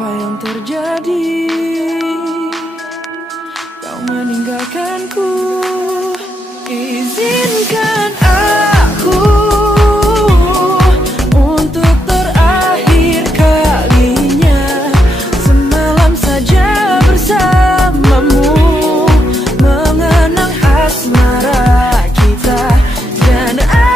apa yang terjadi.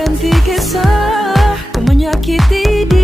ganti kisah Kau menyakiti dia.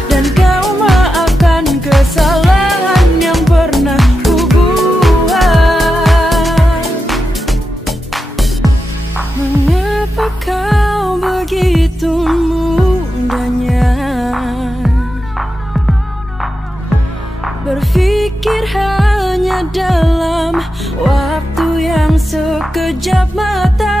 sekejap mata.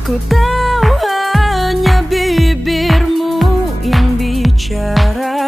Ku tahu hanya bibirmu yang bicara.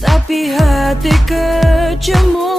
Tapi hati kecemu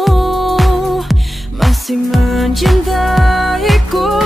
masih mencintaiku